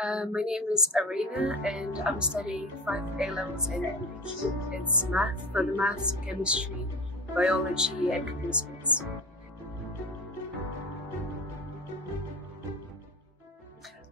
Uh, my name is Arina and I'm studying 5 A levels in MBQ. It's math further maths, chemistry, biology, and computer science.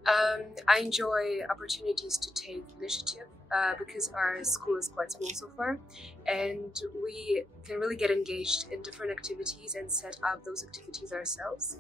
Um, I enjoy opportunities to take initiative uh, because our school is quite small so far, and we can really get engaged in different activities and set up those activities ourselves.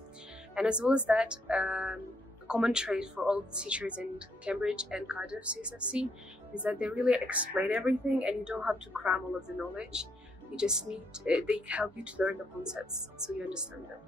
And as well as that, um, common trait for all the teachers in Cambridge and Cardiff CSFC is that they really explain everything, and you don't have to cram all of the knowledge. You just need uh, they help you to learn the concepts so you understand them.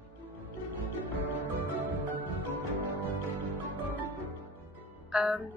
Um,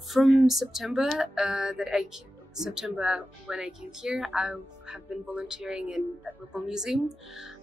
from September uh, that I September when I came here, I have been volunteering in at local museum.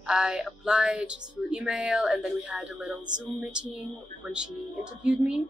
I applied through email, and then we had a little Zoom meeting when she interviewed me.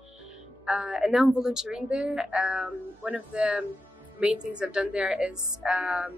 Uh, and now I'm volunteering there. Um, one of the main things I've done there is um,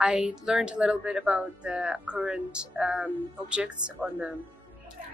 I learned a little bit about the current um, objects on the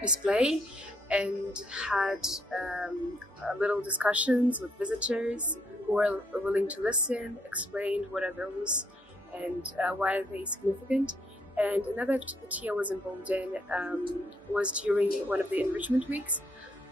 display and had um, little discussions with visitors were willing to listen, explained what are those and uh, why are they significant. And another activity I was involved in um, was during one of the enrichment weeks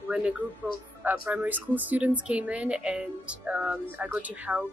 when a group of uh, primary school students came in and um, I got to help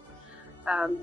um,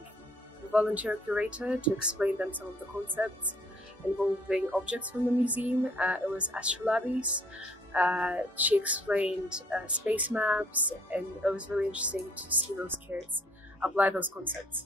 the volunteer curator to explain them some of the concepts involving objects from the museum. Uh, it was astrolabes. Uh, she explained uh, space maps, and it was really interesting to see those kids apply those concepts.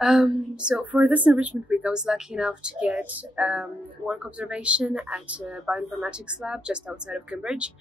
Um, so for this enrichment week, I was lucky enough to get um, work observation at a bioinformatics lab just outside of Cambridge.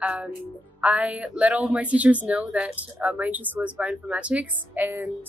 Um, I let all of my teachers know that uh, my interest was bioinformatics and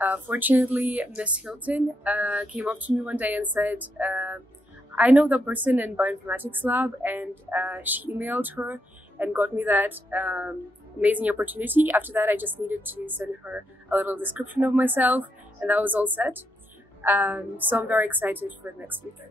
uh, fortunately, Miss Hilton uh, came up to me one day and said, uh, I know the person in bioinformatics lab, and uh, she emailed her and got me that um, amazing opportunity. After that, I just needed to send her a little description of myself, and that was all set. Um, so I'm very excited for the next weekend.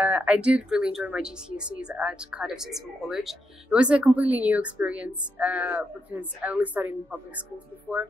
Uh, I did really enjoy my GCSEs at Cardiff Sixth Form College. It was a completely new experience uh, because I only studied in public schools before,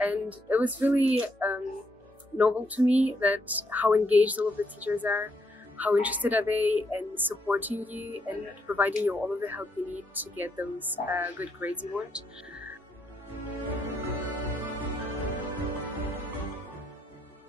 and it was really um, novel to me that how engaged all of the teachers are, how interested are they in supporting you and providing you all of the help you need to get those uh, good grades you want.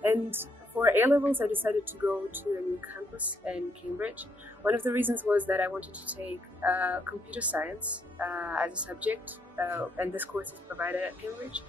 And for A levels, I decided to go to a new campus in Cambridge. One of the reasons was that I wanted to take uh, computer science uh, as a subject, uh, and this course is provided at Cambridge.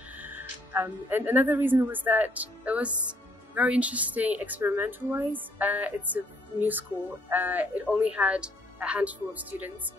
Um, and another reason was that it was very interesting experimental wise. Uh, it's a new school, uh, it only had a handful of students,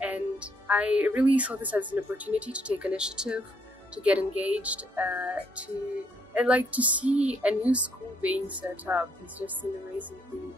and I really saw this as an opportunity to take initiative, to get engaged, uh, to and like to see a new school being set up is just an amazing thing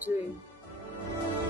to do.